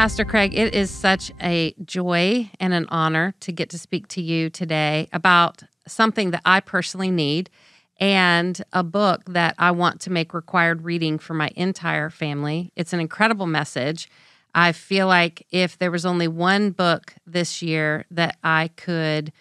Pastor Craig, it is such a joy and an honor to get to speak to you today about something that I personally need and a book that I want to make required reading for my entire family. It's an incredible message. I feel like if there was only one book this year that I could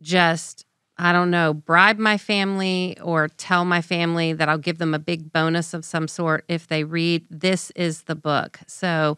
just, I don't know, bribe my family or tell my family that I'll give them a big bonus of some sort if they read, this is the book. So,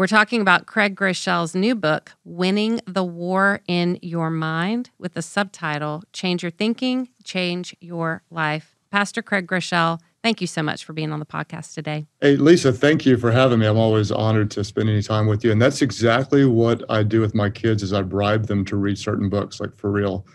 we're talking about Craig Groeschel's new book, Winning the War in Your Mind, with the subtitle Change Your Thinking, Change Your Life. Pastor Craig Groeschel, thank you so much for being on the podcast today. Hey, Lysa, thank you for having me. I'm always honored to spend any time with you. And that's exactly what I do with my kids is I bribe them to read certain books, like for real.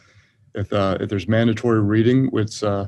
If, uh, if there's mandatory reading, it's, uh,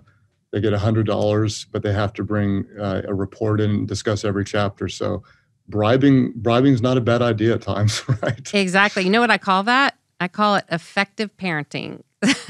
they get $100, but they have to bring uh, a report in and discuss every chapter. So bribing bribing is not a bad idea at times, right? Exactly. You know what I call that? I call it effective parenting.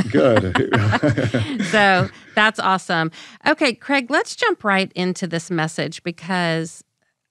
Good. so that's awesome. Okay, Craig, let's jump right into this message because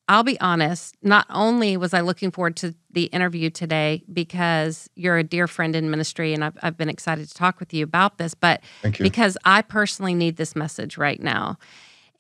I'll be honest, not only was I looking forward to the interview today because you're a dear friend in ministry and I've, I've been excited to talk with you about this, but because I personally need this message right now.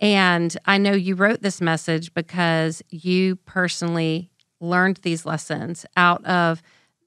And I know you wrote this message because you personally learned these lessons out of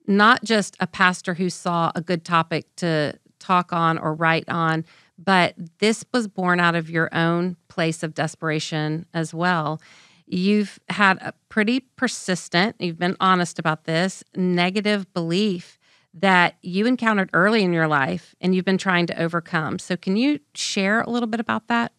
not just a pastor who saw a good topic to talk on or write on, but this was born out of your own place of desperation as well. You've had a pretty persistent, you've been honest about this, negative belief that you encountered early in your life and you've been trying to overcome. So, can you share a little bit about that?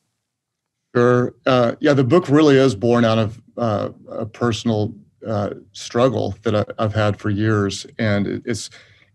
Sure. Uh, yeah, the book really is born out of uh, a personal uh, struggle that I, have had for years, and it's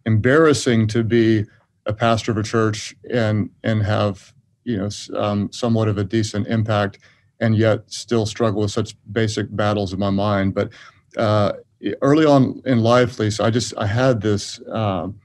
embarrassing to be a pastor of a church and and have you know um, somewhat of a decent impact, and yet still struggle with such basic battles in my mind. But uh, early on in life, Lysa, I just I had this. Um,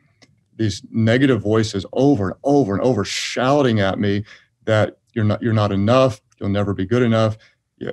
these negative voices over and over and over shouting at me that you're not you're not enough You'll never be good enough.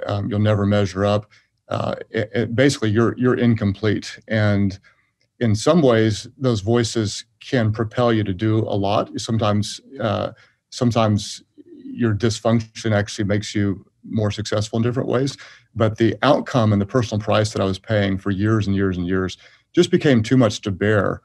Um, you'll never measure up. Uh, it, it, basically, you're you're incomplete. And in some ways, those voices can propel you to do a lot. Sometimes, uh, sometimes your dysfunction actually makes you more successful in different ways. But the outcome and the personal price that I was paying for years and years and years just became too much to bear.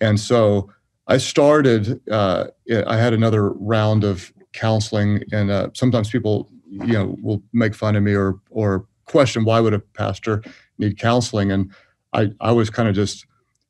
And so I started. Uh, I had another round of counseling, and uh, sometimes people you know will make fun of me or or question why would a pastor need counseling? And i i was kind of just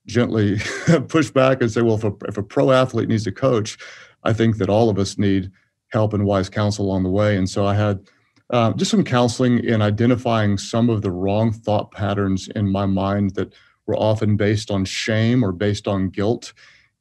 gently push back and say well if a, if a pro athlete needs a coach i think that all of us need help and wise counsel along the way. And so i had uh, just some counseling in identifying some of the wrong thought patterns in my mind that were often based on shame or based on guilt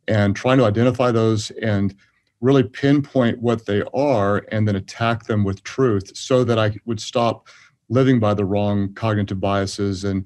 and trying to identify those and really pinpoint what they are and then attack them with truth so that I would stop living by the wrong cognitive biases and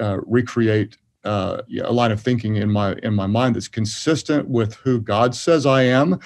uh, recreate uh, a line of thinking in my in my mind that's consistent with who God says I am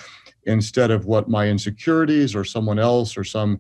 instead of what my insecurities or someone else or some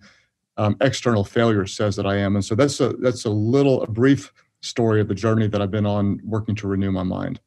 um, external failure says that I am. And so that's a that's a little a brief story of the journey that I've been on working to renew my mind.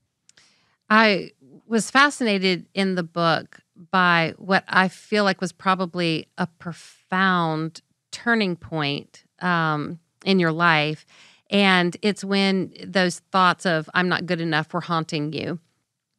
I was fascinated in the book by what I feel like was probably a profound turning point um, in your life. And it's when those thoughts of, I'm not good enough, were haunting you.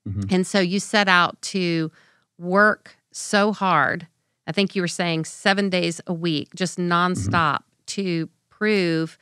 Mm-hmm. And so you set out to work so hard. I think you were saying seven days a week, just mm-hmm. nonstop mm-hmm. to prove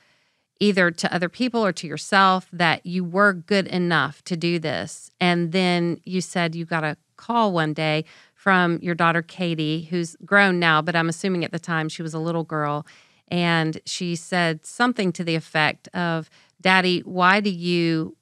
either to other people or to yourself that you were good enough to do this. And then you said you got a call one day from your daughter Katie, who's grown now, but I'm assuming at the time she was a little girl. And she said something to the effect of, Daddy, why do you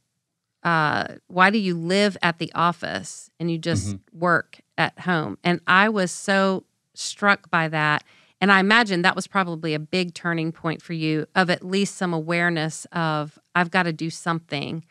uh, why do you live at the office and you just mm-hmm. work at home? And I was so struck by that. And I imagine that was probably a big turning point for you of at least some awareness of I've got to do something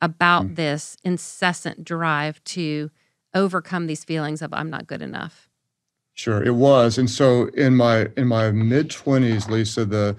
about mm-hmm. this incessant drive to overcome these feelings of I'm not good enough? Sure, it was. And so in my in my mid 20s, Lysa, the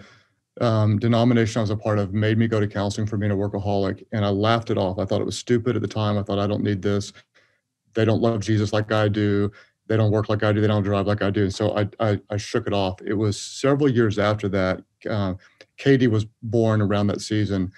um, denomination I was a part of made me go to counseling for being a workaholic, and I laughed it off. I thought it was stupid at the time. I thought I don't need this. They don't love Jesus like I do. They don't work like I do. They don't drive like I do. And so I I, I shook it off. It was several years after that. Uh, Katie was born around that season,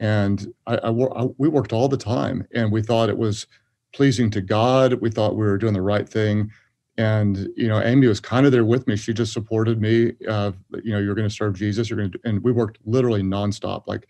and I, I, I we worked all the time, and we thought it was pleasing to God. We thought we were doing the right thing. And you know amy was kind of there with me. She just supported me uh, you know you're going to serve jesus. You're going to and we worked literally nonstop like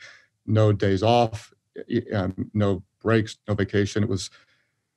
no days off no breaks no vacation. It was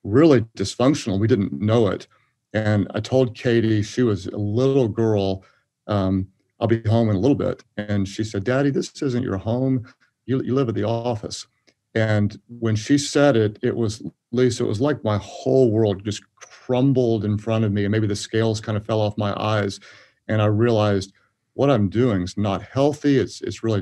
really dysfunctional. We didn't know it. And i told katie she was a little girl um, i'll be home in a little bit. And she said daddy this isn't your home. You, you live at the office and when she said it it was lysa it was like my whole world just crumbled in front of me and maybe the scales kind of fell off my eyes. And i realized what i'm doing is not healthy. It's it's really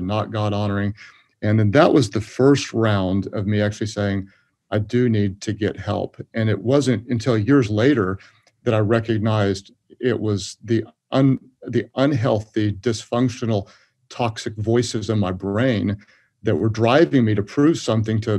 not god honoring and then that was the first round of me actually saying i do need to get help. And it wasn't until years later that i recognized it was the un the unhealthy dysfunctional toxic voices in my brain that were driving me to prove something to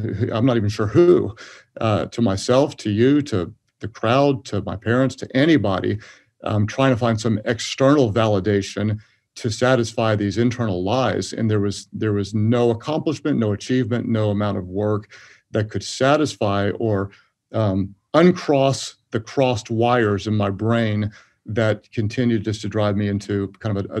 i'm not even sure who uh, to myself to you to the crowd, to my parents, to anybody, um, trying to find some external validation to satisfy these internal lies. And there was there was no accomplishment, no achievement, no amount of work that could satisfy or um, uncross the crossed wires in my brain that continued just to drive me into kind of a, a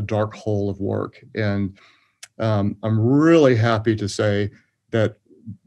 dark hole of work. And um, I'm really happy to say that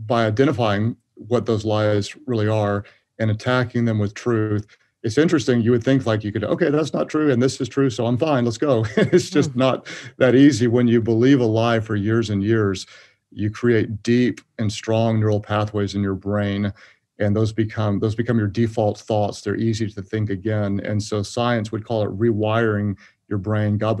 by identifying what those lies really are and attacking them with truth it's interesting. You would think like you could okay that's not true and this is true so i'm fine let's go. It's just mm. not that easy. When you believe a lie for years and years you create deep and strong neural pathways in your brain and those become those become your default thoughts. They're easy to think again and so science would call it rewiring your brain. God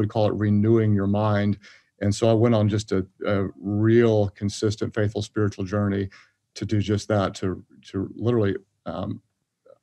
would call it renewing your mind and so i went on just a, a real consistent faithful spiritual journey to do just that to to literally um,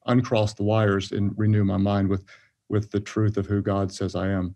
uncross the wires and renew my mind with with the truth of who God says I am.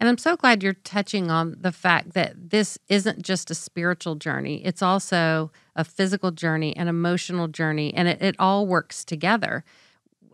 And I'm so glad you're touching on the fact that this isn't just a spiritual journey, it's also a physical journey, an emotional journey, and it, it all works together.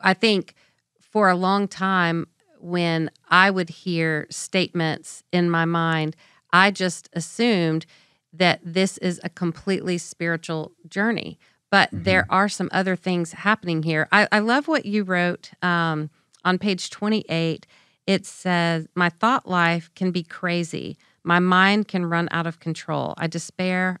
I think for a long time, when I would hear statements in my mind, I just assumed that this is a completely spiritual journey but mm-hmm. there are some other things happening here. I, I love what you wrote um, on page 28. It says, My thought life can be crazy. My mind can run out of control. I despair.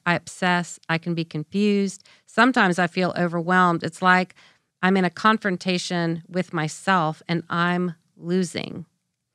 I obsess. I can be confused. Sometimes I feel overwhelmed. It's like I'm in a confrontation with myself and I'm losing.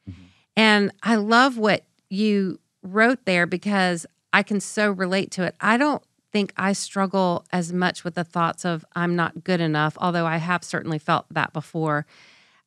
Mm-hmm. And I love what you wrote there because I can so relate to it. I don't think I struggle as much with the thoughts of I'm not good enough, although I have certainly felt that before.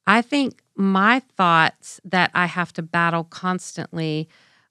I think my thoughts that I have to battle constantly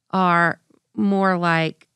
are more like,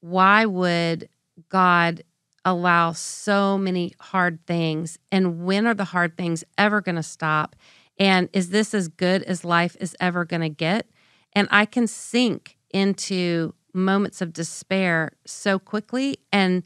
why would God allow so many hard things? And when are the hard things ever going to stop? And is this as good as life is ever going to get? And I can sink into moments of despair so quickly. And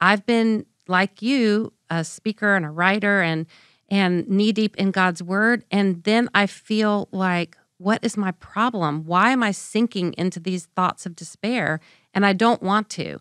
I've been like you, a speaker and a writer and and knee deep in God's word. And then I feel like, what is my problem? Why am I sinking into these thoughts of despair? And I don't want to.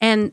And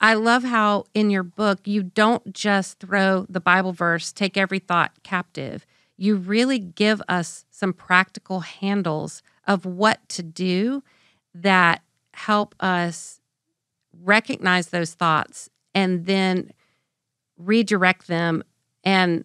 I love how in your book, you don't just throw the Bible verse, take every thought captive. You really give us some practical handles of what to do that help us recognize those thoughts and then redirect them. And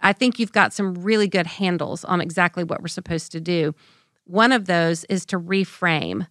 I think you've got some really good handles on exactly what we're supposed to do. One of those is to reframe.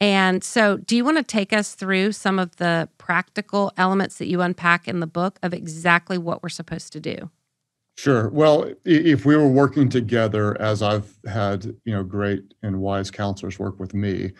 And so, do you want to take us through some of the practical elements that you unpack in the book of exactly what we're supposed to do? Sure. Well, if we were working together, as I've had, you know, great and wise counselors work with me,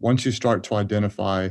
once you start to identify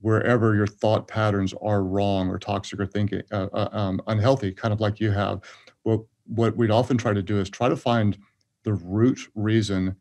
wherever your thought patterns are wrong or toxic or thinking uh, uh, um, unhealthy, kind of like you have, well, what we'd often try to do is try to find the root reason.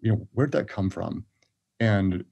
You know, where'd that come from? and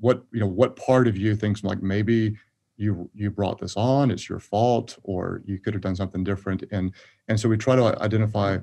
what you know what part of you thinks like maybe you you brought this on it's your fault or you could have done something different and and so we try to identify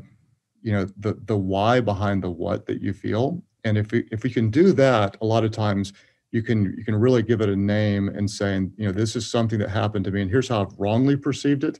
you know the the why behind the what that you feel. And if we if we can do that a lot of times you can you can really give it a name and saying you know this is something that happened to me and here's how i've wrongly perceived it.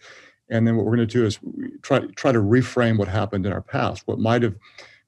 And then what we're going to do is try try to reframe what happened in our past what might have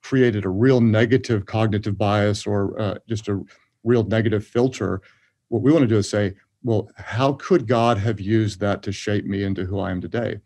created a real negative cognitive bias or uh, just a real negative filter. What we want to do is say well how could god have used that to shape me into who i am today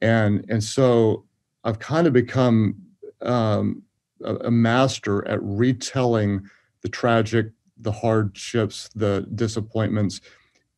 and and so i've kind of become um, a, a master at retelling the tragic the hardships the disappointments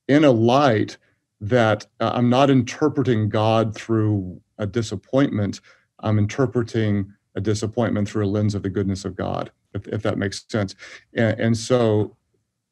in a light that uh, i'm not interpreting god through a disappointment. I'm interpreting a disappointment through a lens of the goodness of god if, if that makes sense. And, and so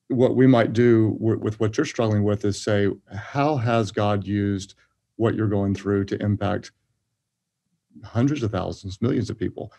what we might do with what you're struggling with is say, how has God used what you're going through to impact hundreds of thousands, millions of people?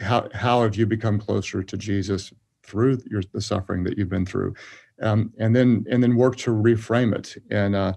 How, how have you become closer to Jesus through your, the suffering that you've been through? Um, and then and then work to reframe it. And uh,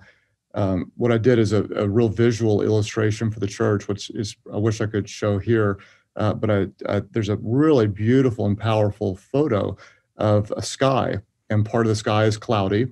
um, what I did is a, a, real visual illustration for the church, which is I wish I could show here, uh, but I, I, there's a really beautiful and powerful photo of a sky and part of the sky is cloudy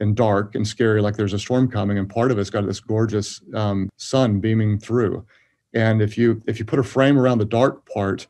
and dark and scary, like there's a storm coming, and part of it's got this gorgeous um, sun beaming through. And if you if you put a frame around the dark part,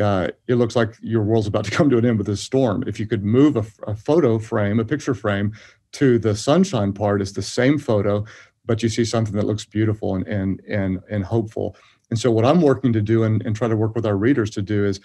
uh, it looks like your world's about to come to an end with this storm. If you could move a, a photo frame, a picture frame, to the sunshine part, it's the same photo, but you see something that looks beautiful and and and and hopeful. And so, what I'm working to do and, and try to work with our readers to do is,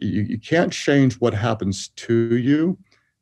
you, you can't change what happens to you,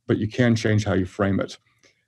but you can change how you frame it.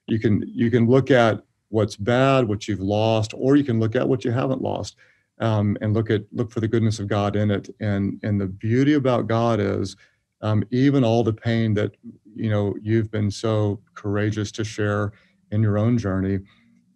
You can you can look at what's bad, what you've lost, or you can look at what you haven't lost, um, and look at look for the goodness of God in it. And and the beauty about God is, um, even all the pain that you know you've been so courageous to share in your own journey,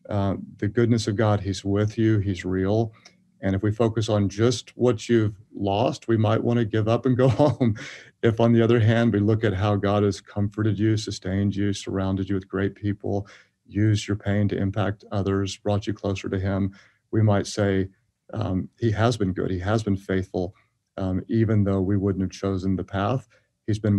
uh, the goodness of God, He's with you. He's real. And if we focus on just what you've lost, we might want to give up and go home. If, on the other hand, we look at how God has comforted you, sustained you, surrounded you with great people, used your pain to impact others, brought you closer to Him, we might say, um, He has been good. He has been faithful. Um, even though we wouldn't have chosen the path, He's been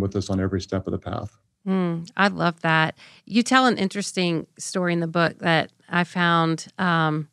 with us on every step of the path. Mm, I love that. You tell an interesting story in the book that I found um,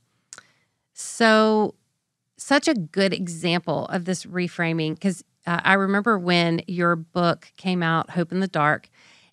so such a good example of this reframing because uh, I remember when your book came out, Hope in the Dark,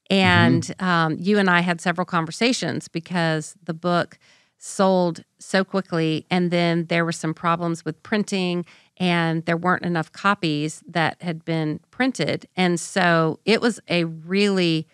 and mm-hmm. um, you and I had several conversations because the book sold so quickly, and then there were some problems with printing, and there weren't enough copies that had been printed, and so it was a really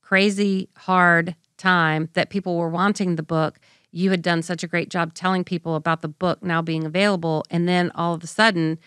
crazy hard time that people were wanting the book you had done such a great job telling people about the book now being available. And then all of a sudden,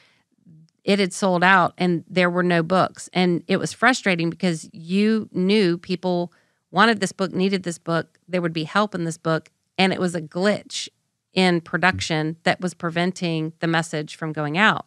it had sold out and there were no books. And it was frustrating because you knew people wanted this book, needed this book, there would be help in this book. And it was a glitch in production that was preventing the message from going out.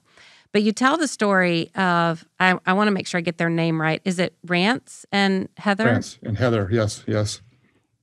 But you tell the story of, I, I want to make sure I get their name right. Is it Rance and Heather? Rance and Heather, yes, yes.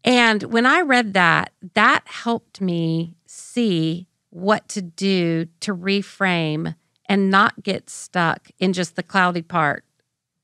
And when I read that, that helped me see what to do to reframe and not get stuck in just the cloudy part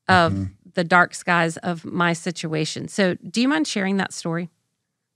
of mm-hmm. the dark skies of my situation. So, do you mind sharing that story?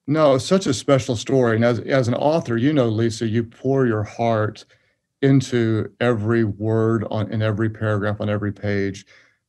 No, such a special story. And as, as an author, you know, Lysa, you pour your heart into every word on in every paragraph on every page,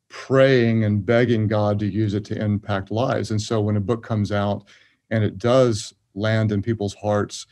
praying and begging God to use it to impact lives. And so when a book comes out, and it does land in people's hearts,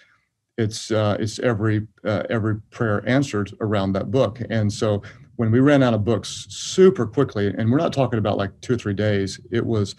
it's uh, it's every uh, every prayer answered around that book. And so when we ran out of books super quickly, and we're not talking about like two or three days, it was.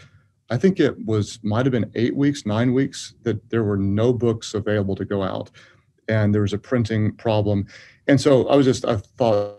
I think it was might have been eight weeks, nine weeks that there were no books available to go out, and there was a printing problem, and so I was just I thought,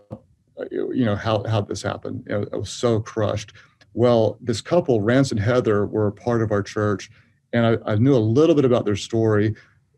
you know, how how this happened. You know, I was so crushed. Well, this couple, Rance and Heather, were a part of our church and I, I, knew a little bit about their story.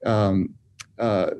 Um, uh,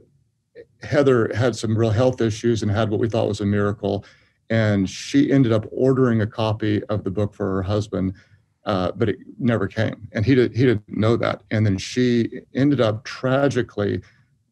Heather had some real health issues and had what we thought was a miracle. And she ended up ordering a copy of the book for her husband uh, but it never came. And he, did, he didn't know that. And then she ended up tragically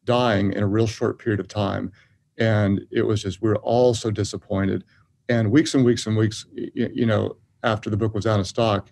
dying in a real short period of time. And it was just, we were all so disappointed. And weeks and weeks and weeks, you know, after the book was out of stock,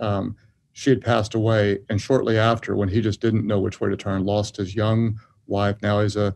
um, she had passed away. And shortly after, when he just didn't know which way to turn, lost his young wife. Now he's a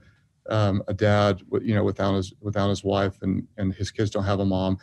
um, a dad, you know, without his without his wife, and and his kids don't have a mom.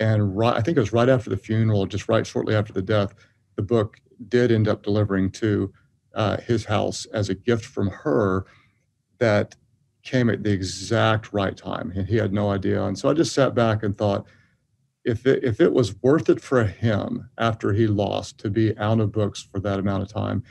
And right, I think it was right after the funeral, just right shortly after the death, the book did end up delivering to uh, his house as a gift from her that came at the exact right time. And he had no idea. And so I just sat back and thought, if it, if it was worth it for him after he lost to be out of books for that amount of time,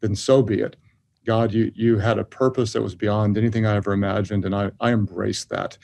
then so be it. God, you you had a purpose that was beyond anything I ever imagined, and I, I embrace that.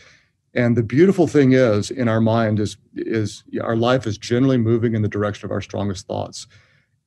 And the beautiful thing is, in our mind, is is our life is generally moving in the direction of our strongest thoughts,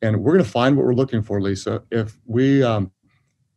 and we're going to find what we're looking for, Lysa. If we um,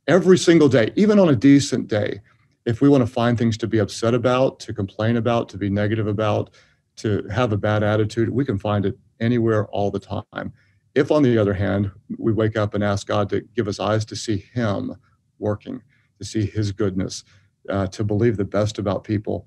every single day, even on a decent day, if we want to find things to be upset about, to complain about, to be negative about, to have a bad attitude, we can find it anywhere all the time. If, on the other hand, we wake up and ask God to give us eyes to see Him working, to see His goodness, uh, to believe the best about people,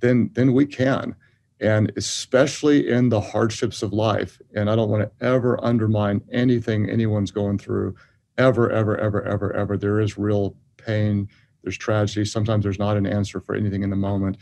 then then we can. And especially in the hardships of life and i don't want to ever undermine anything anyone's going through ever ever ever ever ever there is real pain there's tragedy sometimes there's not an answer for anything in the moment.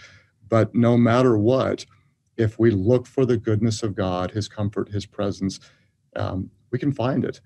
But no matter what if we look for the goodness of god his comfort his presence um, we can find it.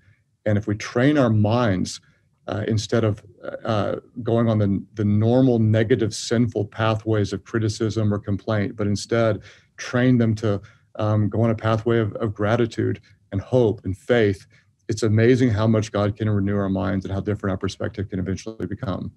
And if we train our minds uh, instead of uh, going on the, the normal negative sinful pathways of criticism or complaint but instead train them to um, go on a pathway of, of gratitude and hope and faith it's amazing how much god can renew our minds and how different our perspective can eventually become.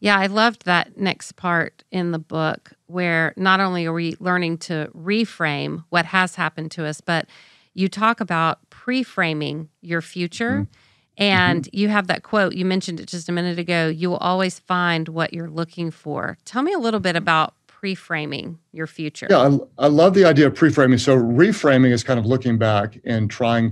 Yeah i loved that next part in the book where not only are we learning to reframe what has happened to us but you talk about pre-framing your future mm-hmm and mm-hmm. you have that quote, you mentioned it just a minute ago you will always find what you're looking for. Tell me a little bit about pre-framing your future. Yeah, I, I love the idea of pre-framing. So reframing is kind of looking back and trying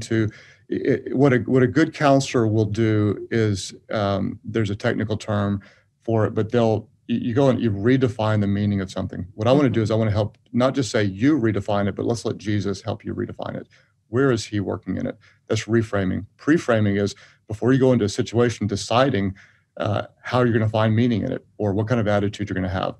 to it, what a what a good counselor will do is um, there's a technical term for it, but they'll you go and you redefine the meaning of something. What I want to do mm-hmm. is I want to help not just say you redefine it, but let's let Jesus help you redefine it. Where is he working in it? That's reframing. Pre-framing is before you go into a situation, deciding uh, how you're going to find meaning in it or what kind of attitude you're going to have.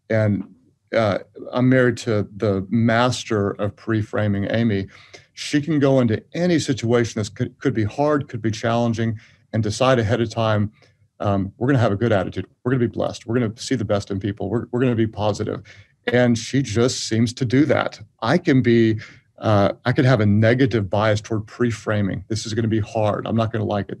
And uh, I'm married to the master of pre-framing, Amy. She can go into any situation that could, could be hard, could be challenging, and decide ahead of time. Um, we're going to have a good attitude. We're going to be blessed. We're going to see the best in people. We're, we're going to be positive. And she just seems to do that. I can be uh, I could have a negative bias toward pre-framing. This is going to be hard. I'm not going to like it.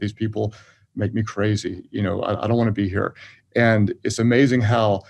These people make me crazy. You know, I, I don't want to be here. And it's amazing how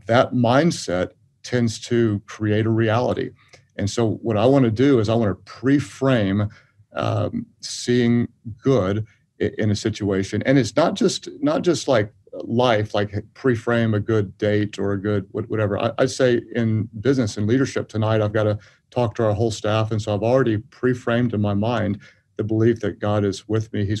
that mindset tends to create a reality. And so, what I want to do is I want to pre-frame um, seeing good in a situation, and it's not just not just like life, like pre-frame a good date or a good whatever. I, I say in business and leadership tonight, I've got to talk to our whole staff. And so I've already pre framed in my mind the belief that God is with me. He's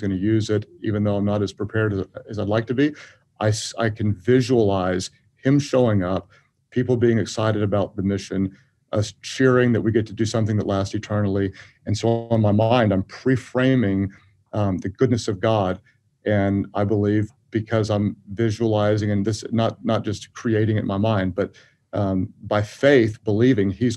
going to use it, even though I'm not as prepared as, as I'd like to be. I, I can visualize Him showing up, people being excited about the mission, us cheering that we get to do something that lasts eternally. And so in my mind, I'm pre framing um, the goodness of God. And I believe because I'm visualizing and this not not just creating it in my mind, but um, by faith, believing He's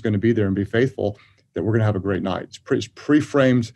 going to be there and be faithful, that we're going to have a great night. It's, pre- it's pre-framed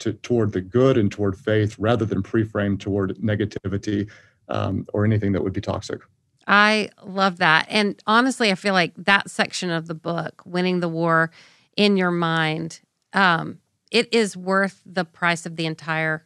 to, toward the good and toward faith, rather than pre-framed toward negativity um, or anything that would be toxic. I love that, and honestly, I feel like that section of the book, "Winning the War in Your Mind," um, it is worth the price of the entire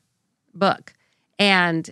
book, and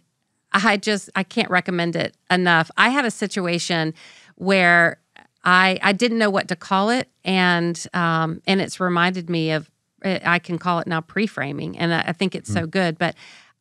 I just I can't recommend it enough. I had a situation where I I didn't know what to call it, and um, and it's reminded me of I can call it now pre-framing, and I, I think it's mm. so good. But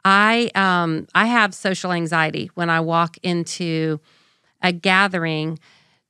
I um, I have social anxiety when I walk into a gathering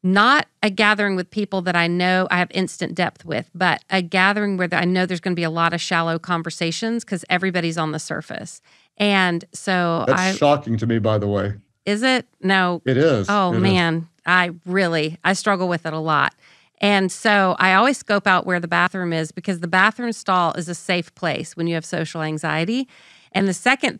not a gathering with people that I know I have instant depth with, but a gathering where I know there's going to be a lot of shallow conversations because everybody's on the surface. And so That's I, shocking to me, by the way. Is it? No. It is. Oh it man, is. I really I struggle with it a lot. And so I always scope out where the bathroom is because the bathroom stall is a safe place when you have social anxiety. And the second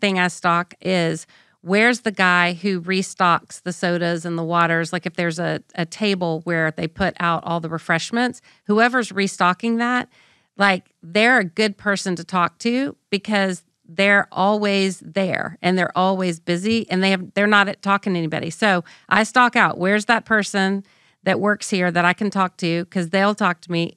thing I stock is where's the guy who restocks the sodas and the waters? Like if there's a, a table where they put out all the refreshments, whoever's restocking that, like they're a good person to talk to because they're always there and they're always busy and they have they're not talking to anybody. So I stalk out where's that person that works here that I can talk to because they'll talk to me.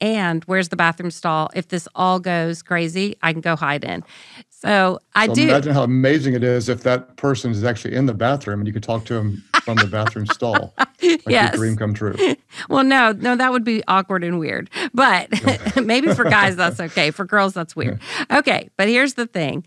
And where's the bathroom stall? If this all goes crazy, I can go hide in. So I so do. Imagine how amazing it is if that person is actually in the bathroom and you can talk to them from the bathroom stall. Like yes. your dream come true. Well, no, no, that would be awkward and weird. But maybe for guys, that's okay. For girls, that's weird. Okay. But here's the thing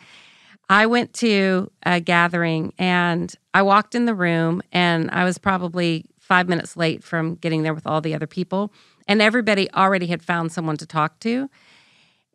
I went to a gathering and I walked in the room and I was probably five minutes late from getting there with all the other people. And everybody already had found someone to talk to.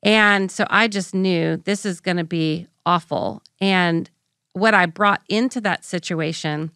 And so I just knew this is going to be awful. And what I brought into that situation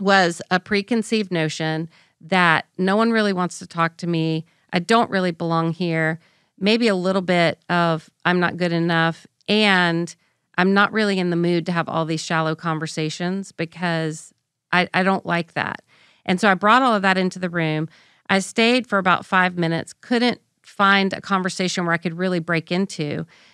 was a preconceived notion that no one really wants to talk to me. I don't really belong here. Maybe a little bit of I'm not good enough. And I'm not really in the mood to have all these shallow conversations because I, I don't like that. And so I brought all of that into the room. I stayed for about five minutes, couldn't find a conversation where I could really break into.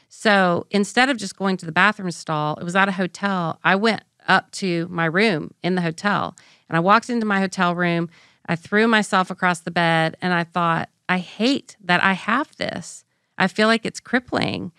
So instead of just going to the bathroom stall, it was at a hotel. I went up to my room in the hotel and I walked into my hotel room. I threw myself across the bed and I thought, I hate that I have this. I feel like it's crippling.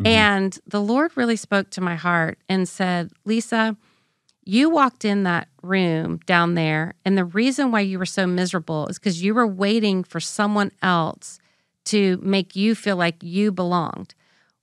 Mm-hmm. And the Lord really spoke to my heart and said, Lysa, you walked in that room down there, and the reason why you were so miserable is because you were waiting for someone else to make you feel like you belonged.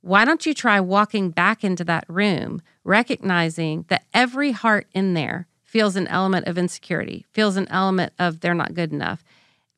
Why don't you try walking back into that room, recognizing that every heart in there feels an element of insecurity, feels an element of they're not good enough,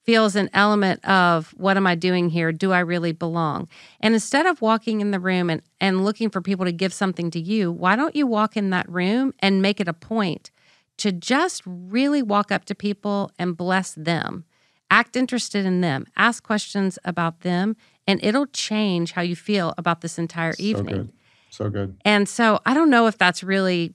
feels an element of what am I doing here? Do I really belong? And instead of walking in the room and, and looking for people to give something to you, why don't you walk in that room and make it a point to just really walk up to people and bless them? Act interested in them, ask questions about them, and it'll change how you feel about this entire evening. So good. So good. And so I don't know if that's really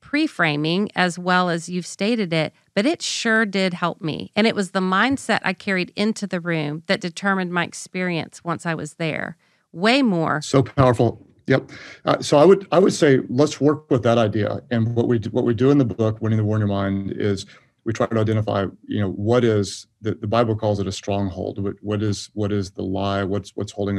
pre framing as well as you've stated it, but it sure did help me. And it was the mindset I carried into the room that determined my experience once I was there. Way more. So powerful. Yep. Uh, so I would I would say let's work with that idea. And what we do, what we do in the book, Winning the War in Your Mind, is we try to identify, you know, what is the, the Bible calls it a stronghold. What, what is what is the lie? What's what's holding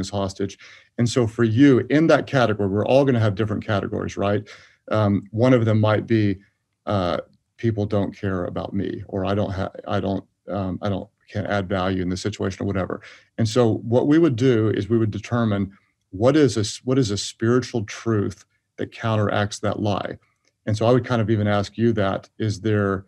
us hostage? And so for you in that category, we're all going to have different categories, right? Um, one of them might be uh, people don't care about me, or I don't have, I don't, um, I don't can't add value in the situation or whatever. And so what we would do is we would determine what is a what is a spiritual truth that counteracts that lie. And so I would kind of even ask you that: Is there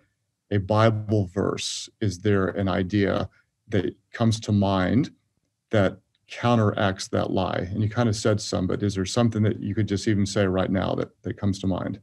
a Bible verse? Is there an idea that comes to mind that counteracts that lie? And you kind of said some, but is there something that you could just even say right now that, that comes to mind?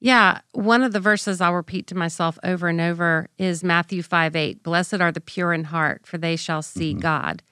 Yeah. One of the verses I'll repeat to myself over and over is Matthew 5 8. Blessed are the pure in heart, for they shall see mm-hmm. God.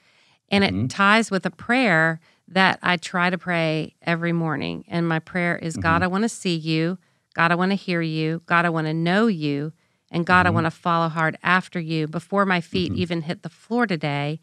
And it mm-hmm. ties with a prayer that I try to pray every morning. And my prayer is mm-hmm. God, I want to see you. God, I want to hear you. God, I want to know you. And God, I mm-hmm. want to follow hard after you. Before my feet mm-hmm. even hit the floor today,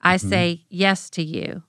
I mm-hmm. say yes to you.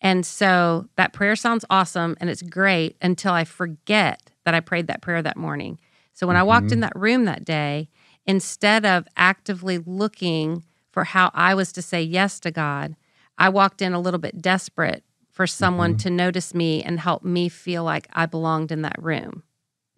And so that prayer sounds awesome and it's great until I forget that I prayed that prayer that morning. So when. I walked in mm-hmm. that room that day, instead of actively looking for how I was to say yes to God, I walked in a little bit desperate for someone mm-hmm. to notice me and help me feel like I belonged in that room.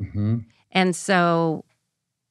Mm-hmm. And so,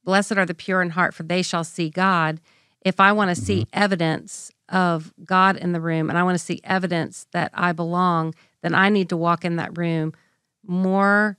blessed are the pure in heart, for they shall see God. If I want to see mm-hmm. evidence of God in the room and I want to see evidence that I belong, then I need to walk in that room more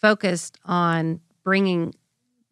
focused on bringing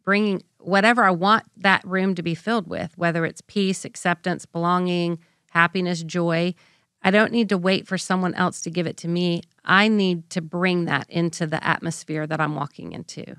bringing whatever I want that room to be filled with, whether it's peace, acceptance, belonging, happiness, joy. I don't need to wait for someone else to give it to me. I need to bring that into the atmosphere that I'm walking into.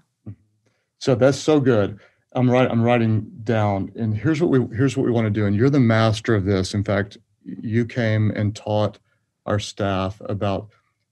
So that's so good. I'm right. I'm writing down, and here's what we here's what we want to do. And you're the master of this. In fact, you came and taught our staff about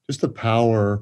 just the power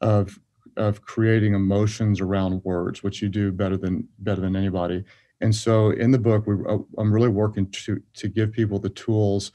of of creating emotions around words, which you do better than better than anybody. And so, in the book, we, uh, I'm really working to to give people the tools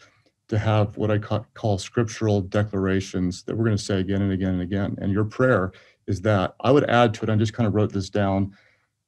to have what I call, call scriptural declarations that we're going to say again and again and again. And your prayer is that I would add to it. I just kind of wrote this down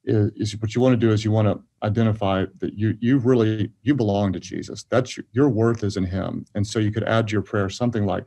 is, is what you want to do is you want to identify that you you really you belong to Jesus. That's your, your worth is in Him, and so you could add to your prayer something like,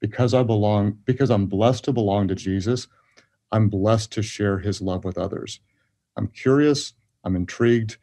"Because I belong, because I'm blessed to belong to Jesus, I'm blessed to share His love with others. I'm curious, I'm intrigued,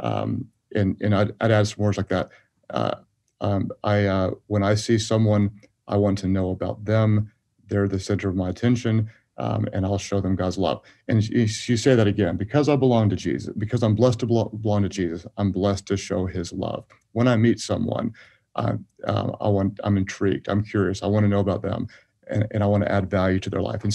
um, and and I'd, I'd, add some words like that. Uh, um, I uh, when I see someone, I want to know about them. They're the center of my attention um, and I'll show them God's love. And you, say that again because I belong to Jesus, because I'm blessed to belong to Jesus, I'm blessed to show His love. When I meet someone, uh, uh, I want, I'm intrigued, I'm curious, I want to know about them. And, and I want to add value to their life. And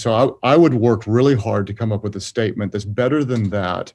so I, I would work really hard to come up with a statement that's better than that.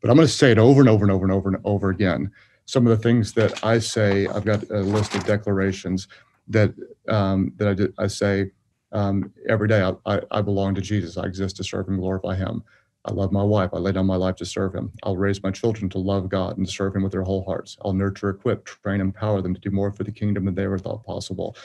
But I'm going to say it over and over and over and over and over again. Some of the things that I say, I've got a list of declarations that um, that I, did, I say um, every day. I, I, I, belong to Jesus. I exist to serve and glorify Him. I love my wife. I lay down my life to serve Him. I'll raise my children to love God and serve Him with their whole hearts. I'll nurture, equip, train, empower them to do more for the kingdom than they ever thought possible.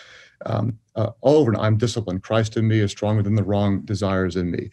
Um, uh, over and I'm disciplined. Christ in me is stronger than the wrong desires in me.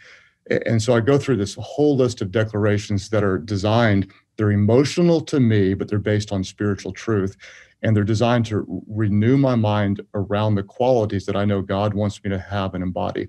And so I go through this whole list of declarations that are designed, they're emotional to me, but they're based on spiritual truth and they're designed to renew my mind around the qualities that I know God wants me to have and embody.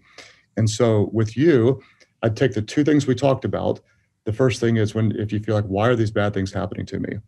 And so with you, I'd take the two things we talked about. The first thing is when if you feel like why are these bad things happening to me,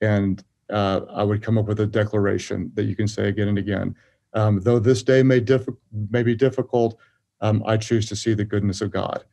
and uh, I would come up with a declaration that you can say again and again. Um, though this day may diff- may be difficult, um, I choose to see the goodness of God.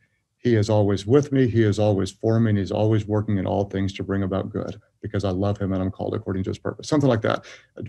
He is always with me. He is always for me. And he's always working in all things to bring about good because I love him and I'm called according to his purpose. Something like that.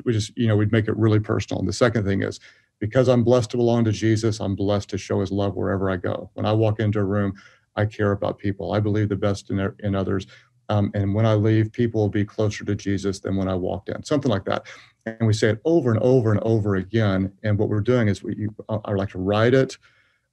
We just, you know, we'd make it really personal. And the second thing is because I'm blessed to belong to Jesus, I'm blessed to show his love wherever I go. When I walk into a room, I care about people. I believe the best in, in others. Um, and when I leave, people will be closer to Jesus than when I walked in. Something like that. And we say it over and over and over again. And what we're doing is we, I like to write it.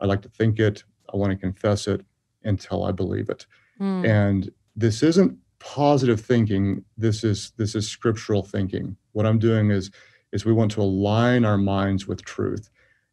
I like to think it. I want to confess it until I believe it. Mm. And this isn't positive thinking. This is this is scriptural thinking. What I'm doing is is we want to align our minds with truth.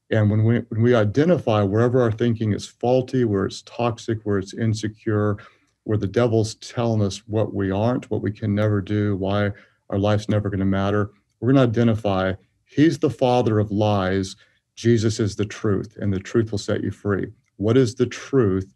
And when we when we identify wherever our thinking is faulty, where it's toxic, where it's insecure, where the devil's telling us what we aren't, what we can never do, why our life's never going to matter, we're going to identify he's the father of lies. Jesus is the truth, and the truth will set you free. What is the truth?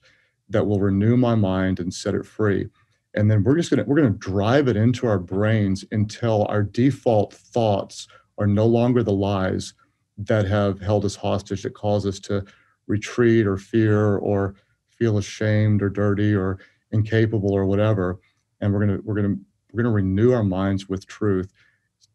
That will renew my mind and set it free. And then we're just going to we're going to drive it into our brains until our default thoughts are no longer the lies that have held us hostage that cause us to retreat or fear or feel ashamed or dirty or incapable or whatever. And we're going to we're going to we're going to renew our minds with truth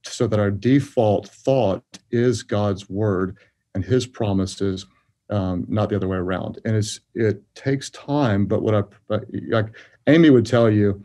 so that our default thought is God's word and his promises um, not the other way around. And it's it takes time, but what I like Amy would tell you,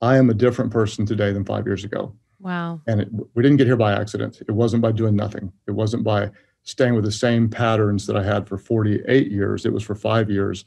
I am a different person today than five years ago. Wow. And it, we didn't get here by accident. It wasn't by doing nothing. It wasn't by staying with the same patterns that I had for 48 years. It was for five years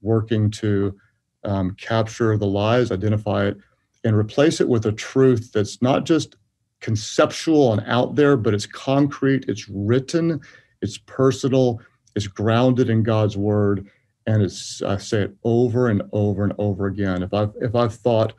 working to um, capture the lies, identify it, and replace it with a truth that's not just conceptual and out there, but it's concrete, it's written, it's personal, it's grounded in God's word, and it's I say it over and over and over again. If I've if I've thought,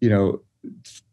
you know,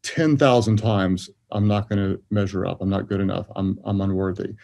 ten thousand times, I'm not going to measure up. I'm not good enough. I'm I'm unworthy.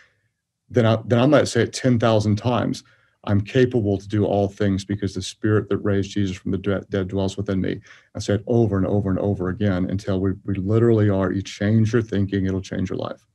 Then I then I might say it ten thousand times. I'm capable to do all things because the spirit that raised Jesus from the dead dwells within me. I say it over and over and over again until we, we literally are. You change your thinking, it'll change your life.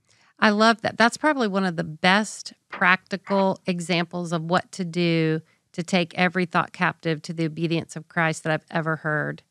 I love that. That's probably one of the best practical examples of what to do to take every thought captive to the obedience of Christ that I've ever heard.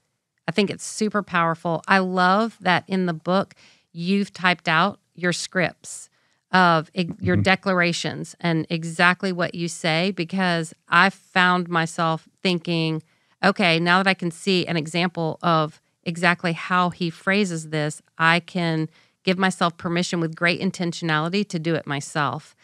I think it's super powerful. I love that in the book, you've typed out your scripts of your mm-hmm. declarations and exactly what you say because I found myself thinking, okay, now that I can see an example of exactly how he phrases this, I can give myself permission with great intentionality to do it myself.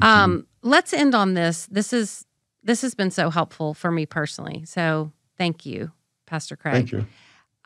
Mm-hmm. Um, let's end on this. This is this has been so helpful for me personally. So thank you, Pastor Craig. Thank you.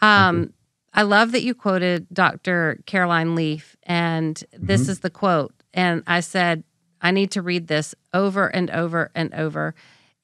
Um, thank you. I love that you quoted Dr. Caroline Leaf, and this mm-hmm. is the quote. And I said, I need to read this over and over and over.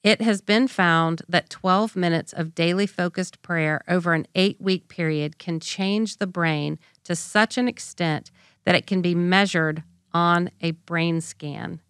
It has been found that 12 minutes of daily focused prayer over an eight week period can change the brain to such an extent that it can be measured on a brain scan.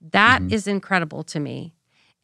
That mm-hmm. is incredible to me.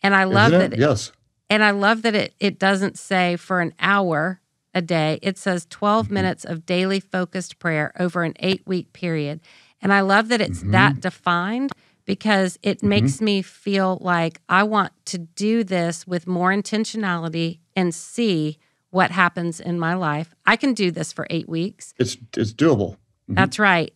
And I love Isn't that. It? yes. And I love that it, it doesn't say for an hour a day, it says 12 mm-hmm. minutes of daily focused prayer over an eight week period. And I love that it's mm-hmm. that defined because it mm-hmm. makes me feel like I want to do this with more intentionality and see what happens in my life. I can do this for 8 weeks. It's it's doable. Mm-hmm. That's right.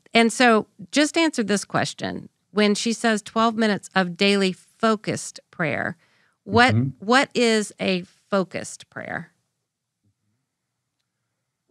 And so just answer this question. When she says 12 minutes of daily focused prayer, what mm-hmm. what is a focused prayer?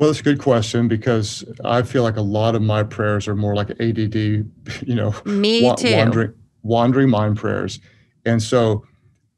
Well, that's a good question because I feel like a lot of my prayers are more like ADD, you know, me wa- too. wandering wandering mind prayers, and so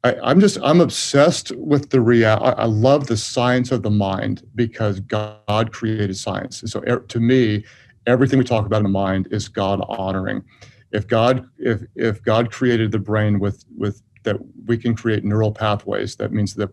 I, am just I'm obsessed with the real. I, I, love the science of the mind because God created science, and so er, to me, everything we talk about in the mind is God honoring. If God if if God created the brain with with that we can create neural pathways, that means that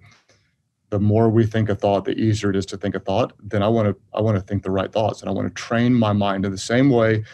the more we think a thought, the easier it is to think a thought. Then I want to I want to think the right thoughts, and I want to train my mind in the same way.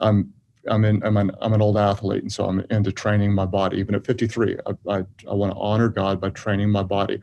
I'm I'm in I'm an I'm an old athlete, and so I'm into training my body. Even at 53, I I, I want to honor God by training my body.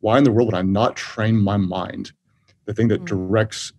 Why in the world would I not train my mind? The thing that mm-hmm. directs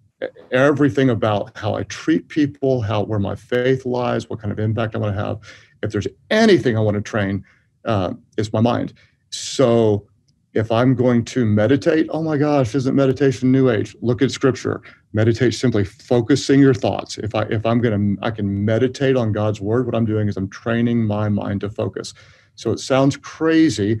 everything about how I treat people, how where my faith lies, what kind of impact I want to have. If there's anything I want to train, uh, is my mind. So if I'm going to meditate, oh my gosh, isn't meditation new age? Look at scripture. Meditate simply focusing your thoughts. If I if I'm gonna I can meditate on God's word, what I'm doing is I'm training my mind to focus. So it sounds crazy,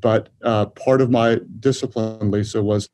but uh, part of my discipline, Lysa, was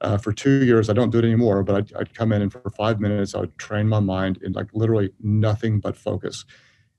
uh, for two years. I don't do it anymore, but I'd, I'd come in and for five minutes I would train my mind in like literally nothing but focus.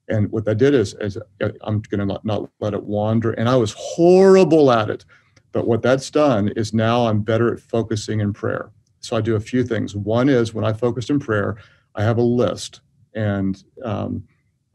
And what that did is, is uh, I'm going to not, not let it wander. And I was horrible at it but what that's done is now I'm better at focusing in prayer. So I do a few things. One is when I focused in prayer, I have a list, and um,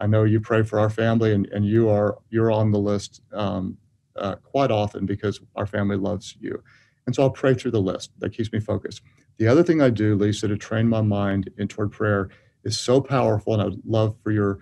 I know you pray for our family, and, and you are you're on the list um, uh, quite often because our family loves you. And so I'll pray through the list. That keeps me focused. The other thing I do, Lysa, to train my mind in toward prayer is so powerful, and I'd love for your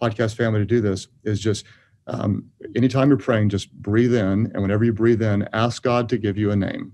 podcast family to do this. Is just um, anytime you're praying, just breathe in, and whenever you breathe in, ask God to give you a name.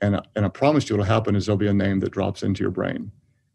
And, and I promise you, what'll happen is there'll be a name that drops into your brain.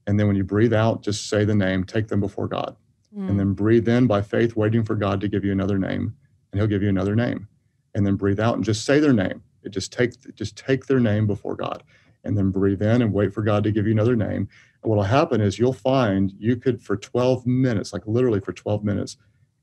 And then when you breathe out, just say the name, take them before God. Mm. And then breathe in by faith, waiting for God to give you another name, and He'll give you another name. And then breathe out and just say their name. It just take just take their name before God, and then breathe in and wait for God to give you another name. And what'll happen is you'll find you could for 12 minutes, like literally for 12 minutes,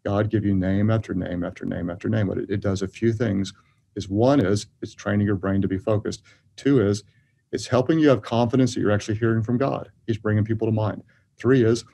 God give you name after name after name after name. What it, it does a few things is one is it's training your brain to be focused. Two is it's helping you have confidence that you're actually hearing from God. He's bringing people to mind. Three is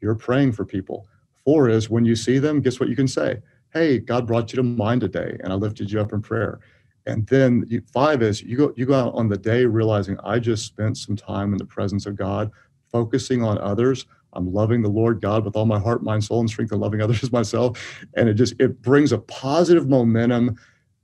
you're praying for people. Four is when you see them, guess what you can say? Hey, God brought you to mind today, and I lifted you up in prayer. And then you, five is you go you go out on the day realizing I just spent some time in the presence of God, focusing on others. I'm loving the Lord God with all my heart, mind, soul, and strength, and loving others as myself. And it just it brings a positive momentum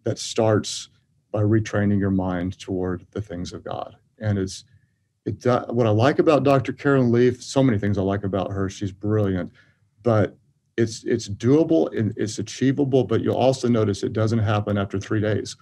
that starts by retraining your mind toward the things of God. And it's it uh, what I like about Dr. Karen Leaf, so many things I like about her. She's brilliant, but it's it's doable and it's achievable. But you'll also notice it doesn't happen after three days.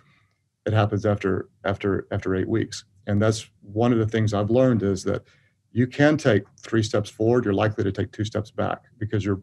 It happens after after after eight weeks. And that's one of the things I've learned is that you can take three steps forward, you're likely to take two steps back because you're,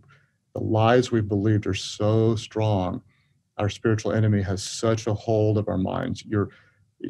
the lies we've believed are so strong our spiritual enemy has such a hold of our minds. You're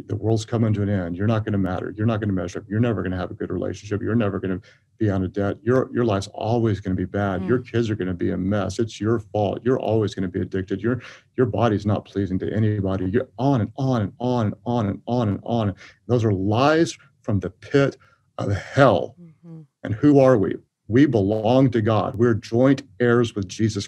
the world's coming to an end. You're not going to matter. You're not going to measure up. You're never going to have a good relationship. You're never going to be on a debt. Your your life's always going to be bad. Mm. Your kids are going to be a mess. It's your fault. You're always going to be addicted. Your your body's not pleasing to anybody. You're on and on and on and on and on and on. Those are lies from the pit of hell. Mm-hmm. And who are we? We belong to God. We're joint heirs with Jesus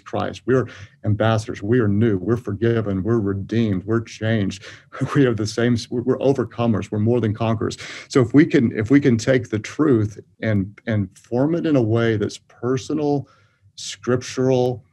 Christ. We're ambassadors. We are new. We're forgiven. We're redeemed. We're changed. We are the same. We're overcomers. We're more than conquerors. So if we can, if we can take the truth and and form it in a way that's personal, scriptural,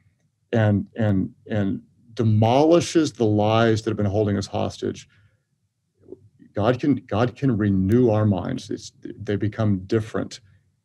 and and and demolishes the lies that have been holding us hostage. God can God can renew our minds. It's, they become different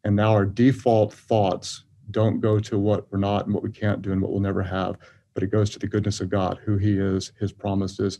and now our default thoughts don't go to what we're not and what we can't do and what we'll never have, but it goes to the goodness of God, who He is, His promises,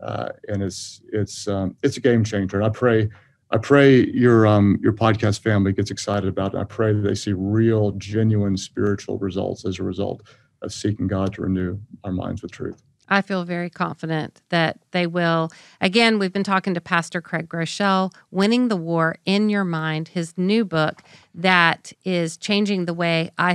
uh, and it's it's um, it's a game changer. And I pray I pray your um, your podcast family gets excited about it. I pray that they see real, genuine spiritual results as a result of seeking God to renew our minds with truth. I feel very confident that they will. Again, we've been talking to Pastor Craig Groeschel, Winning the War in Your Mind, his new book that is changing the way I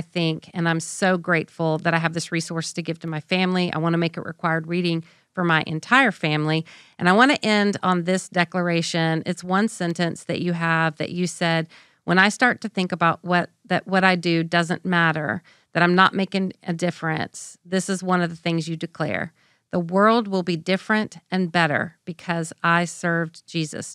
think. And I'm so grateful that I have this resource to give to my family. I want to make it required reading for my entire family. And I want to end on this declaration. It's one sentence that you have that you said, when I start to think about what that what I do doesn't matter, that I'm not making a difference, this is one of the things you declare. The world will be different and better because I served Jesus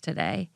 today.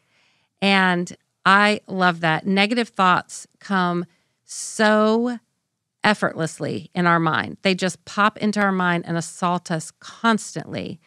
And I love that. Negative thoughts come so effortlessly in our mind, they just pop into our mind and assault us constantly.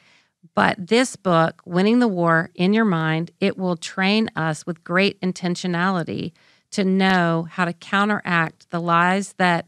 But this book, Winning the War in Your Mind, it will train us with great intentionality to know how to counteract the lies that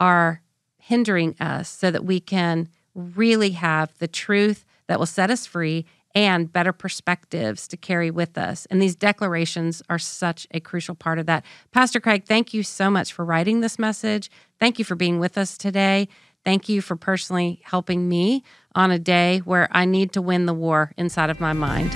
are hindering us so that we can really have the truth that will set us free and better perspectives to carry with us. And these declarations are such a crucial part of that. Pastor Craig, thank you so much for writing this message. Thank you for being with us today. Thank you for personally helping me on a day where I need to win the war inside of my mind.